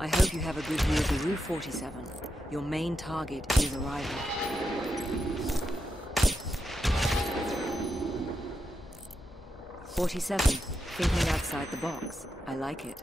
I hope you have a good view of the Rue 47. Your main target is arriving. Forty-seven. Thinking outside the box. I like it.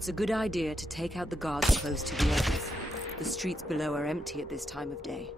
It's a good idea to take out the guards close to the edges. The streets below are empty at this time of day.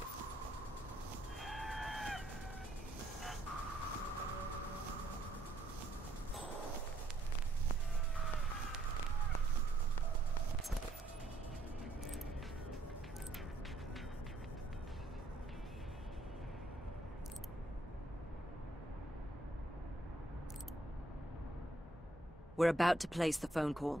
We're about to place the phone call.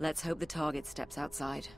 Let's hope the target steps outside.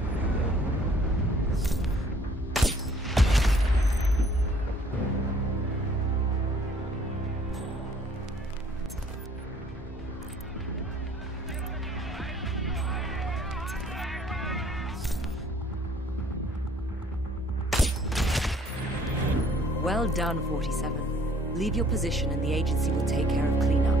Well done, 47. Leave your position and the agency will take care of cleanup.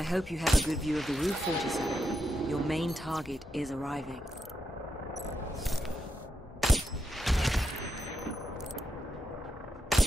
I hope you have a good view of the Rue 47. Your main target is arriving.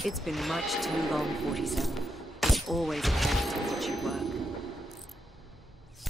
It's been much too long, 47. It's always a pleasure to watch you work.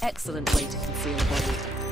Excellent way to conceal a body.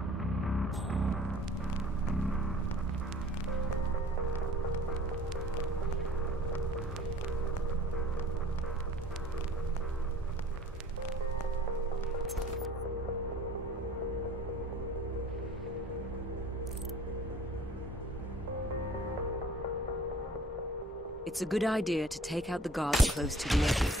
It's a good idea to take out the guards close to the edges.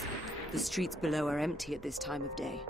The streets below are empty at this time of day.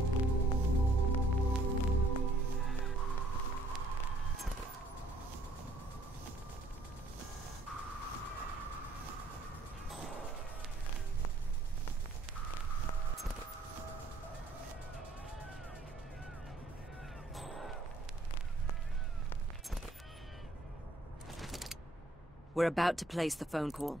We're about to place the phone call.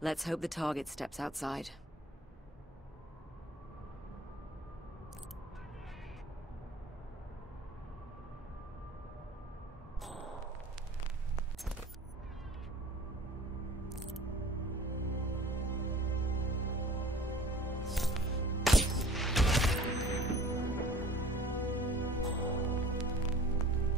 Let's hope the target steps outside.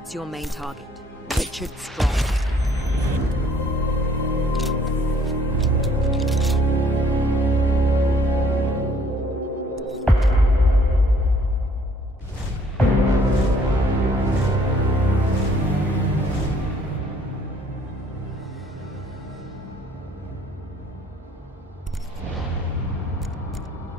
That's your main target, Richard Strong.